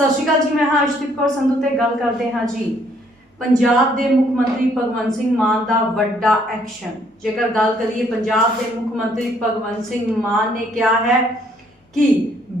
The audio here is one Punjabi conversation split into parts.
ਸਤਿ ਸ਼੍ਰੀ ਅਕਾਲ ਜੀ, ਮੈਂ ਹਾਂ ਅਰਸ਼ਦੀਪ ਕੌਰ ਸੰਧੂ ਤੇ ਗੱਲ ਕਰਦੇ ਹਾਂ ਜੀ। ਪੰਜਾਬ ਦੇ ਮੁੱਖ ਮੰਤਰੀ ਭਗਵੰਤ ਸਿੰਘ ਮਾਨ ਦਾ ਵੱਡਾ ਐਕਸ਼ਨ। ਜੇਕਰ ਗੱਲ ਕਰੀਏ ਪੰਜਾਬ ਦੇ ਮੁੱਖ ਮੰਤਰੀ ਭਗਵੰਤ ਸਿੰਘ ਮਾਨ ਨੇ ਕਿਹਾ ਹੈ ਕਿ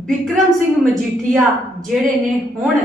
ਵਿਕਰਮ ਸਿੰਘ ਮਜੀਠੀਆ ਜਿਹੜੇ ਨੇ ਹੁਣ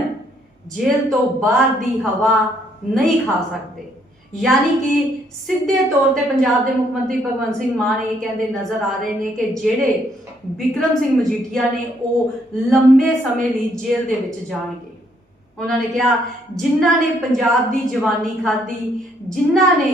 ਜੇਲ੍ਹ ਤੋਂ ਬਾਹਰ ਦੀ ਹਵਾ ਨਹੀਂ ਖਾ ਸਕਦੇ। ਯਾਨੀ ਕਿ ਸਿੱਧੇ ਤੌਰ ਤੇ ਪੰਜਾਬ ਦੇ ਮੁੱਖ ਮੰਤਰੀ ਭਗਵੰਤ ਸਿੰਘ ਮਾਨ ਇਹ ਕਹਿੰਦੇ ਨਜ਼ਰ ਆ ਰਹੇ ਨੇ ਕਿ ਜਿਹੜੇ ਵਿਕਰਮ ਸਿੰਘ ਮਜੀਠੀਆ ਨੇ ਉਹ ਲੰਬੇ ਸਮੇਂ ਲਈ ਜੇਲ੍ਹ ਦੇ ਵਿੱਚ ਜਾਣਗੇ। ਉਹਨਾਂ ਨੇ ਕਿਹਾ, ਜਿਨ੍ਹਾਂ ਨੇ ਪੰਜਾਬ ਦੀ ਜਵਾਨੀ ਖਾਧੀ, ਜਿਨ੍ਹਾਂ ਨੇ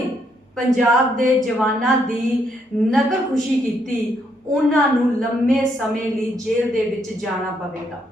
ਪੰਜਾਬ ਦੇ ਜਵਾਨਾਂ ਦੀ ਨਕਲ ਖੁਸ਼ੀ ਕੀਤੀ, ਉਹਨਾਂ ਨੂੰ ਲੰਮੇ ਸਮੇਂ ਲਈ ਜੇਲ੍ਹ ਦੇ ਵਿੱਚ ਜਾਣਾ ਪਵੇਗਾ।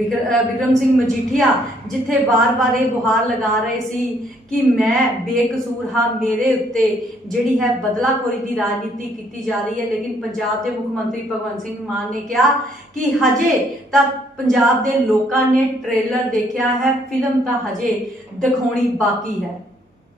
ਵਿਕਰਮ ਸਿੰਘ ਮਜੀਠੀਆ, ਜਿੱਥੇ ਵਾਰ-ਵਾਰ ਇਹ ਗੁਹਾਰ ਲਗਾ ਰਹੇ ਸੀ ਕਿ ਮੈਂ ਬੇਕਸੂਰ ਹਾਂ ਮੇਰੇ ਉੱਤੇ, ਜਿਹੜੀ ਹੈ ਬਦਲਾਖੋਰੀ ਦੀ ਰਾਜਨੀਤੀ ਕੀਤੀ ਜਾ ਰਹੀ ਹੈ। ਲੇਕਿਨ ਪੰਜਾਬ ਦੇ ਮੁੱਖ ਮੰਤਰੀ ਭਗਵੰਤ ਸਿੰਘ ਮਾਨ ਨੇ ਕਿਹਾ ਕਿ ਹਜੇ ਤਾਂ ਪੰਜਾਬ ਦੇ ਲੋਕਾਂ ਨੇ ਟ੍ਰੇਲਰ ਦੇਖਿਆ ਹੈ, ਫਿਲਮ ਤਾਂ ਹਜੇ ਦਿਖਾਉਣੀ ਬਾਕੀ ਹੈ।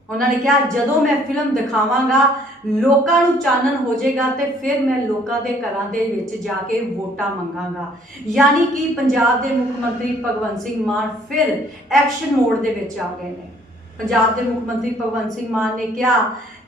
ਉਹਨਾਂ ਨੇ ਕਿਹਾ, ਜਦੋਂ ਮੈਂ ਫਿਲਮ ਦਿਖਾਵਾਂਗਾ, ਲੋਕਾਂ ਨੂੰ ਚਾਨਣ ਹੋ ਜਾਏਗਾ ਤੇ ਫਿਰ ਮੈਂ ਲੋਕਾਂ ਦੇ ਘਰਾਂ ਦੇ ਵਿੱਚ ਜਾ ਕੇ ਵੋਟਾਂ ਮੰਗਾਂਗਾ। ਯਾਨੀ ਕਿ ਪੰਜਾਬ ਦੇ ਮੁੱਖ ਮੰਤਰੀ ਭਗਵੰਤ ਸਿੰਘ ਮਾਨ ਫਿਰ ਐਕਸ਼ਨ ਮੋਡ ਦੇ ਵਿੱਚ ਆ ਗਏ ਨੇ। ਪੰਜਾਬ ਦੇ ਮੁੱਖ ਮੰਤਰੀ ਭਗਵੰਤ ਸਿੰਘ ਮਾਨ ਨੇ ਕਿਹਾ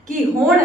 ਕਿ ਹੁਣ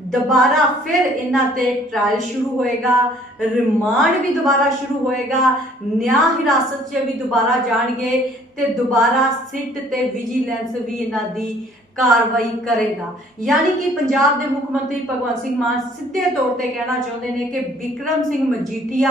ਦੁਬਾਰਾ ਫਿਰ ਇਹਨਾਂ ਤੇ ਟ੍ਰਾਇਲ ਸ਼ੁਰੂ ਹੋਏਗਾ ਰਿਮਾਂਡ ਵੀ ਦੁਬਾਰਾ ਸ਼ੁਰੂ ਹੋਏਗਾ, ਨਿਆਂ ਹਿਰਾਸਤ 'ਚ ਵੀ ਦੁਬਾਰਾ ਜਾਣਗੇ ਤੇ ਦੁਬਾਰਾ ਸਿੱਟ ਤੇ ਵਿਜੀਲੈਂਸ ਵੀ ਇਹਨਾਂ ਦੀ ਕਾਰਵਾਈ ਕਰੇਗਾ। ਯਾਨੀ ਕਿ ਪੰਜਾਬ ਦੇ ਮੁੱਖ ਮੰਤਰੀ ਭਗਵੰਤ ਸਿੰਘ ਮਾਨ ਸਿੱਧੇ ਤੌਰ ਤੇ ਕਹਿਣਾ ਚਾਹੁੰਦੇ ਨੇ ਕਿ ਵਿਕਰਮ ਸਿੰਘ ਮਜੀਠੀਆ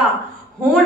ਹੁਣ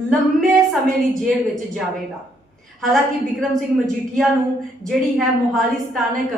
ਲੰਮੇ ਸਮੇਂ ਲਈ ਜੇਲ੍ਹ ਵਿੱਚ ਜਾਵੇਗਾ। ਹਾਲਾਂਕਿ ਵਿਕਰਮ ਸਿੰਘ ਮਜੀਠੀਆ ਨੂੰ ਜਿਹੜੀ ਹੈ ਮੋਹਾਲੀ ਸਥਾਨਕ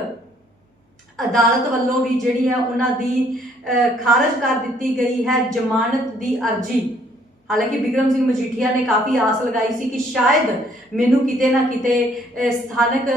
ਅਦਾਲਤ ਵੱਲੋਂ ਵੀ ਜਿਹੜੀ ਹੈ ਉਹਨਾਂ ਦੀ ਖਾਰਜ ਕਰ ਦਿੱਤੀ ਗਈ ਹੈ ਜ਼ਮਾਨਤ ਦੀ ਅਰਜੀ। ਹਾਲਾਂਕਿ ਬਿਕਰਮ ਸਿੰਘ ਮਜੀਠੀਆ ਨੇ ਕਾਫੀ ਆਸ ਲਗਾਈ ਸੀ ਕਿ ਸ਼ਾਇਦ ਮੈਨੂੰ ਕਿਤੇ ਨਾ ਕਿਤੇ ਸਥਾਨਕ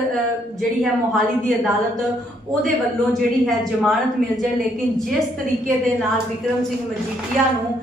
ਜਿਹੜੀ ਹੈ ਮੋਹਾਲੀ ਦੀ ਅਦਾਲਤ ਉਹਦੇ ਵੱਲੋਂ ਜਿਹੜੀ ਹੈ ਜ਼ਮਾਨਤ ਮਿਲ ਜਾਏ। ਲੇਕਿਨ ਜਿਸ ਤਰੀਕੇ ਦੇ ਨਾਲ ਬਿਕਰਮ ਸਿੰਘ ਮਜੀਠੀਆ ਨੂੰ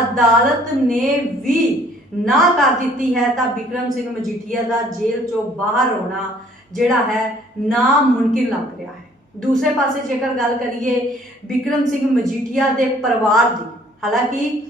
ਅਦਾਲਤ ਨੇ ਵੀ ਨਾ ਕਰ ਦਿੱਤੀ ਹੈ, ਤਾਂ ਬਿਕਰਮ ਸਿੰਘ ਮਜੀਠੀਆ ਦਾ ਜੇਲ੍ਹ ਚੋਂ ਬਾਹਰ ਆਉਣਾ ਜਿਹੜਾ ਹੈ ਨਾ ਮੁਮਕਿਨ ਲੱਗ ਰਿਹਾ ਹੈ। ਦੂਸਰੇ ਪਾਸੇ ਜੇਕਰ ਗੱਲ ਕਰੀਏ ਬਿਕਰਮ ਸਿੰਘ ਮਜੀਠੀਆ ਦੇ ਪਰਿਵਾਰ ਦੀ, ਹਾਲਾਂਕਿ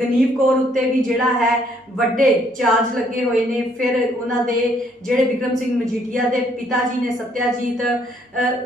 ਗਨੀਵ ਕੌਰ ਉੱਤੇ ਵੀ ਜਿਹੜਾ ਹੈ ਵੱਡੇ ਚਾਰਜ ਲੱਗੇ ਹੋਏ ਨੇ। ਫਿਰ ਉਹਨਾਂ ਦੇ ਜਿਹੜੇ ਵਿਕਰਮ ਸਿੰਘ ਮਜੀਠੀਆ ਦੇ ਪਿਤਾ ਜੀ ਨੇ, ਸਤਿਆਜੀਤ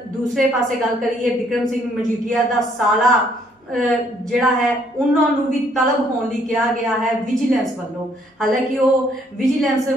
ਦੂਸਰੇ ਪਾਸੇ ਗੱਲ ਕਰੀਏ, ਵਿਕਰਮ ਸਿੰਘ ਮਜੀਠੀਆ ਦਾ ਸਾਲਾ ਜਿਹੜਾ ਹੈ, ਉਹਨਾਂ ਨੂੰ ਵੀ ਤਲਬ ਹੋਣ ਲਈ ਕਿਹਾ ਗਿਆ ਹੈ ਵਿਜੀਲੈਂਸ ਵੱਲੋਂ। ਹਾਲਾਂਕਿ ਉਹ ਵਿਜੀਲੈਂਸ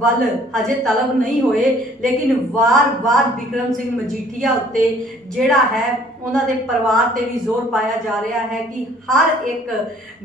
ਵੱਲ ਹਜੇ ਤਲਬ ਨਹੀਂ ਹੋਏ, ਲੇਕਿਨ ਵਾਰ-ਵਾਰ ਵਿਕਰਮ ਸਿੰਘ ਮਜੀਠੀਆ ਉੱਤੇ ਜਿਹੜਾ ਹੈ, ਉਹਨਾਂ ਦੇ ਪਰਿਵਾਰ ਤੇ ਵੀ ਜ਼ੋਰ ਪਾਇਆ ਜਾ ਰਿਹਾ ਹੈ ਕਿ ਹਰ ਇੱਕ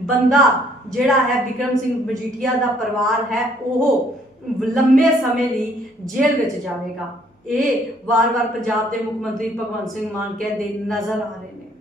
ਬੰਦਾ ਜਿਹੜਾ ਹੈ ਵਿਕਰਮ ਸਿੰਘ ਮਜੀਠੀਆ ਦਾ ਪਰਿਵਾਰ ਹੈ, ਉਹ ਲੰਮੇ ਸਮੇਂ ਲਈ ਜੇਲ੍ਹ ਵਿੱਚ ਜਾਵੇਗਾ। ਇਹ ਵਾਰ-ਵਾਰ ਪੰਜਾਬ ਦੇ ਮੁੱਖ ਮੰਤਰੀ ਭਗਵੰਤ ਸਿੰਘ ਮਾਨ ਕਹਿੰਦੇ ਨਜ਼ਰ ਆ ਰਹੇ ਨੇ।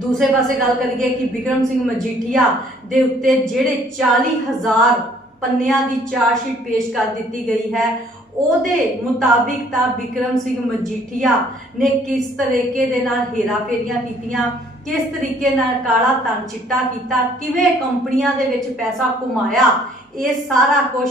ਦੂਸਰੇ ਪਾਸੇ ਗੱਲ ਕਰੀਏ ਕਿ ਵਿਕਰਮ ਸਿੰਘ ਮਜੀਠੀਆ ਦੇ ਉੱਤੇ ਜਿਹੜੇ 40000 ਪੰਨਿਆਂ ਦੀ ਚਾਰਜ ਸ਼ੀਟ ਪੇਸ਼ ਕਰ ਦਿੱਤੀ ਗਈ ਹੈ, ਉਹਦੇ ਮੁਤਾਬਿਕ ਤਾਂ ਵਿਕਰਮ ਸਿੰਘ ਮਜੀਠੀਆ ਨੇ ਕਿਸ ਤਰੀਕੇ ਦੇ ਨਾਲ ਹੇਰਾਫੇਰੀਆਂ ਕੀਤੀਆਂ? ਕਿਸ ਤਰੀਕੇ ਨਾਲ ਕਾਲਾ ਧਨ ਚਿੱਟਾ ਕੀਤਾ, ਕਿਵੇਂ ਕੰਪਨੀਆਂ ਦੇ ਵਿੱਚ ਪੈਸਾ ਕਮਾਇਆ ਇਹ ਸਾਰਾ ਕੁਝ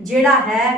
ਜਿਹੜਾ ਹੈ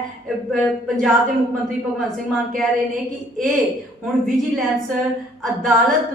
ਪੰਜਾਬ ਦੇ ਮੁੱਖ ਮੰਤਰੀ ਭਗਵੰਤ ਸਿੰਘ ਮਾਨ ਕਹਿ ਰਹੇ ਨੇ ਕਿ ਇਹ ਹੁਣ ਵਿਜੀਲੈਂਸ ਅਦਾਲਤ,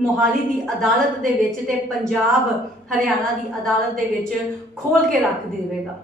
ਮੋਹਾਲੀ ਦੀ ਅਦਾਲਤ ਦੇ ਵਿੱਚ ਤੇ ਪੰਜਾਬ, ਹਰਿਆਣਾ ਦੀ ਅਦਾਲਤ ਦੇ ਵਿੱਚ ਖੋਲ ਕੇ ਰੱਖ ਦੇਵੇਗਾ।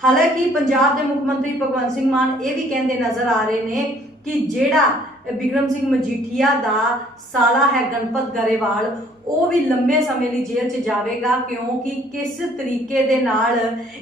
ਹਾਲਾਂਕਿ ਪੰਜਾਬ ਦੇ ਮੁੱਖ ਮੰਤਰੀ ਭਗਵੰਤ ਸਿੰਘ ਮਾਨ ਇਹ ਵੀ ਕਹਿੰਦੇ ਨਜ਼ਰ ਆ ਰਹੇ ਨੇ ਕਿ ਜਿਹੜਾ ਬਿਕਰਮ ਸਿੰਘ ਮਜੀਠੀਆ ਦਾ ਸਾਲਾ ਹੈ ਗਣਪਤ ਗਰੇਵਾਲ। ਉਹ ਵੀ ਲੰਬੇ ਸਮੇਂ ਲਈ ਜੇਲ੍ਹ 'ਚ ਜਾਵੇਗਾ ਕਿਉਂਕਿ ਕਿਸ ਤਰੀਕੇ ਦੇ ਨਾਲ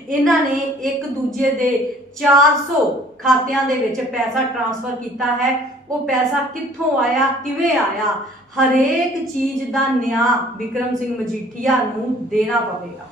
ਇਹਨਾਂ ਨੇ ਇੱਕ ਦੂਜੇ ਦੇ 400 ਖਾਤਿਆਂ ਦੇ ਵਿੱਚ ਪੈਸਾ ਟ੍ਰਾਂਸਫਰ ਕੀਤਾ ਹੈ। ਉਹ ਪੈਸਾ ਕਿੱਥੋਂ ਆਇਆ, ਕਿਵੇਂ ਆਇਆ? ਹਰੇਕ ਚੀਜ਼ ਦਾ ਨਿਆਂ ਵਿਕਰਮ ਸਿੰਘ ਮਜੀਠੀਆ ਨੂੰ ਦੇਣਾ ਪਵੇਗਾ।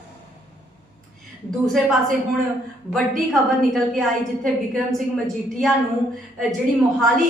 ਦੂਸਰੇ ਪਾਸੇ ਹੁਣ ਵੱਡੀ ਖਬਰ ਨਿਕਲ ਕੇ ਆਈ ਜਿੱਥੇ ਵਿਕਰਮ ਸਿੰਘ ਮਜੀਠੀਆ ਨੂੰ ਜਿਹੜੀ ਮੋਹਾਲੀ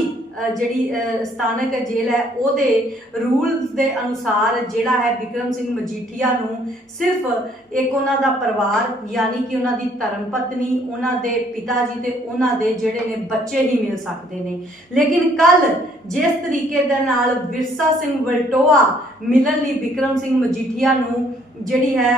ਜਿਹੜੀ ਸਥਾਨਕ ਜੇਲ੍ਹ ਹੈ, ਉਹਦੇ ਰੂਲਸ ਦੇ ਅਨੁਸਾਰ ਜਿਹੜਾ ਹੈ ਵਿਕਰਮ ਸਿੰਘ ਮਜੀਠੀਆ ਨੂੰ ਸਿਰਫ ਇੱਕ ਉਹਨਾਂ ਦਾ ਪਰਿਵਾਰ, ਯਾਨੀ ਕਿ ਉਹਨਾਂ ਦੀ ਧਰਮ ਪਤਨੀ, ਉਹਨਾਂ ਦੇ ਪਿਤਾ ਜੀ ਤੇ ਉਹਨਾਂ ਦੇ ਜਿਹੜੇ ਨੇ ਬੱਚੇ ਹੀ ਮਿਲ ਸਕਦੇ ਨੇ। ਲੇਕਿਨ ਕੱਲ ਜਿਸ ਤਰੀਕੇ ਦੇ ਨਾਲ ਵਿਰਸਾ ਸਿੰਘ ਵਲਟੋਆ ਮਿਲਣ ਲਈ ਵਿਕਰਮ ਸਿੰਘ ਮਜੀਠੀਆ ਨੂੰ ਜਿਹੜੀ ਹੈ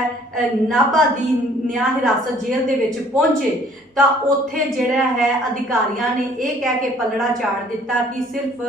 ਨਾਭਾ ਦੀ ਨਿਆਂ ਹਿਰਾਸਤ ਜੇਲ੍ਹ ਦੇ ਵਿੱਚ ਪਹੁੰਚੇ, ਤਾਂ ਉੱਥੇ ਜਿਹੜਾ ਹੈ, ਅਧਿਕਾਰੀਆਂ ਨੇ ਇਹ ਕਹਿ ਕੇ ਪੱਲੜਾ ਝਾੜ ਦਿੱਤਾ ਕਿ ਸਿਰਫ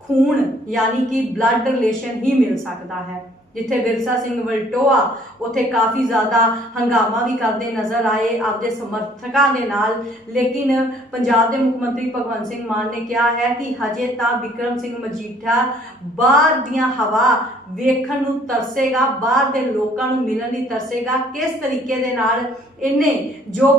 ਖੂਨ, ਯਾਨੀ ਕਿ ਬਲੱਡ ਰਿਲੇਸ਼ਨ ਹੀ ਮਿਲ ਸਕਦਾ ਹੈ। ਜਿੱਥੇ ਵਿਰਸਾ ਸਿੰਘ ਵਲਟੋਆ ਉੱਥੇ ਕਾਫੀ ਜ਼ਿਆਦਾ ਹੰਗਾਮਾ ਵੀ ਕਰਦੇ ਨਜ਼ਰ ਆਏ, ਆਪਦੇ ਸਮਰਥਕਾਂ ਦੇ ਨਾਲ। ਲੇਕਿਨ ਪੰਜਾਬ ਦੇ ਮੁੱਖ ਮੰਤਰੀ ਭਗਵੰਤ ਸਿੰਘ ਮਾਨ ਨੇ ਕਿਹਾ ਹੈ ਕਿ ਹਜੇ ਤਾਂ ਵਿਕਰਮ ਸਿੰਘ ਮਜੀਠਾ ਬਾਹਰ ਦੀਆਂ ਹਵਾ ਵੇਖਣ ਨੂੰ ਤਰਸੇਗਾ, ਬਾਹਰ ਦੇ ਲੋਕਾਂ ਨੂੰ ਮਿਲਣ ਲਈ ਤਰਸੇਗਾ। ਕਿਸ ਤਰੀਕੇ ਦੇ ਨਾਲ ਇਹਨੇ ਜੋ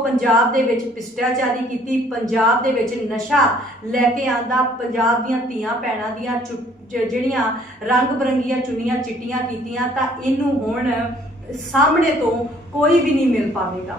ਪੰਜਾਬ ਦੇ ਵਿੱਚ ਭ੍ਰਿਸ਼ਟਾਚਾਰੀ ਕੀਤੀ, ਪੰਜਾਬ ਦੇ ਵਿੱਚ ਨਸ਼ਾ ਲੈ ਕੇ ਆਂਦਾ, ਪੰਜਾਬ ਦੀਆਂ ਧੀਆਂ ਭੈਣਾਂ ਦੀਆਂ ਚੁ- ਜਿਹੜੀਆਂ ਰੰਗ ਬਰੰਗੀਆਂ ਚੁੰਨੀਆਂ ਚਿੱਟੀਆਂ ਕੀਤੀਆਂ ਤਾਂ ਇਹਨੂੰ ਹੁਣ ਸਾਹਮਣੇ ਤੋਂ ਕੋਈ ਵੀ ਨਹੀਂ ਮਿਲ ਪਾਵੇਗਾ।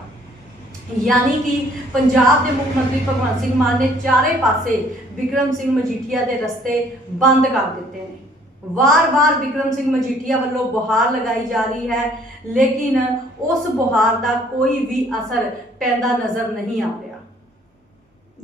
ਯਾਨੀ ਕਿ ਪੰਜਾਬ ਦੇ ਮੁੱਖ ਮੰਤਰੀ ਭਗਵੰਤ ਸਿੰਘ ਮਾਨ ਨੇ ਚਾਰੇ ਪਾਸੇ ਵਿਕਰਮ ਸਿੰਘ ਮਜੀਠੀਆ ਦੇ ਰਸਤੇ ਬੰਦ ਕਰ ਦਿੱਤੇ ਨੇ। ਵਾਰ-ਵਾਰ ਵਿਕਰਮ ਸਿੰਘ ਮਜੀਠੀਆ ਵੱਲੋਂ ਬੁਹਾਰ ਲਗਾਈ ਜਾ ਰਹੀ ਹੈ, ਲੇਕਿਨ ਉਸ ਬੁਹਾਰ ਦਾ ਕੋਈ ਵੀ ਅਸਰ ਪੈਂਦਾ ਨਜ਼ਰ ਨਹੀਂ ਆ ਰਿਹਾ।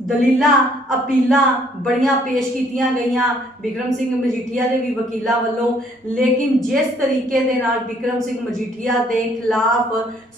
ਦਲੀਲਾਂ, ਅਪੀਲਾਂ ਬੜੀਆਂ ਪੇਸ਼ ਕੀਤੀਆਂ ਗਈਆਂ। ਵਿਕਰਮ ਸਿੰਘ ਮਜੀਠੀਆ ਦੇ ਵੀ ਵਕੀਲਾਂ ਵੱਲੋਂ। ਲੇਕਿਨ ਜਿਸ ਤਰੀਕੇ ਦੇ ਨਾਲ ਵਿਕਰਮ ਸਿੰਘ ਮਜੀਠੀਆ ਦੇ ਖਿਲਾਫ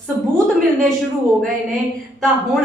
ਸਬੂਤ ਮਿਲਣੇ ਸ਼ੁਰੂ ਹੋ ਗਏ ਨੇ, ਤਾਂ ਹੁਣ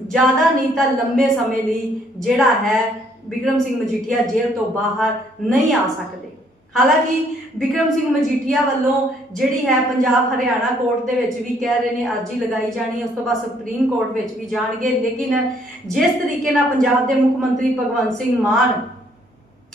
ਜ਼ਿਆਦਾ ਨਹੀਂ ਤਾਂ ਲੰਬੇ ਸਮੇਂ ਲਈ ਜਿਹੜਾ ਹੈ, ਵਿਕਰਮ ਸਿੰਘ ਮਜੀਠੀਆ ਜੇਲ੍ਹ ਤੋਂ ਬਾਹਰ ਨਹੀਂ ਆ ਸਕਦੇ। ਹਾਲਾਂਕਿ ਵਿਕਰਮ ਸਿੰਘ ਮਜੀਠੀਆ ਵੱਲੋਂ ਜਿਹੜੀ ਹੈ ਪੰਜਾਬ ਹਰਿਆਣਾ ਕੋਰਟ ਦੇ ਵਿੱਚ ਵੀ ਕਹਿ ਰਹੇ ਨੇ ਅਰਜੀ ਲਗਾਈ ਜਾਣੀ, ਉਸ ਤੋਂ ਬਾਅਦ ਸੁਪਰੀਮ ਕੋਰਟ ਵਿੱਚ ਵੀ ਜਾਣਗੇ। ਲੇਕਿਨ ਜਿਸ ਤਰੀਕੇ ਨਾਲ ਪੰਜਾਬ ਦੇ ਮੁੱਖ ਮੰਤਰੀ ਭਗਵੰਤ ਸਿੰਘ ਮਾਨ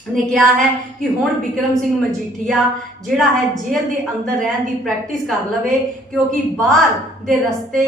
ਨੇ ਕਿਹਾ ਹੈ ਕਿ ਹੁਣ ਵਿਕਰਮ ਸਿੰਘ ਮਜੀਠੀਆ ਜਿਹੜਾ ਹੈ ਜੇਲ੍ਹ ਦੇ ਅੰਦਰ ਰਹਿਣ ਦੀ ਪ੍ਰੈਕਟਿਸ ਕਰ ਲਵੇ, ਕਿਉਂਕਿ ਬਾਹਰ ਦੇ ਰਸਤੇ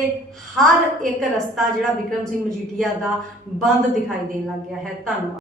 ਹਰ ਇੱਕ ਰਸਤਾ ਜਿਹੜਾ ਵਿਕਰਮ ਸਿੰਘ ਮਜੀਠੀਆ ਦਾ ਬੰਦ ਦਿਖਾਈ ਦੇਣ ਲੱਗ ਗਿਆ ਹੈ। ਧੰਨਵਾਦ।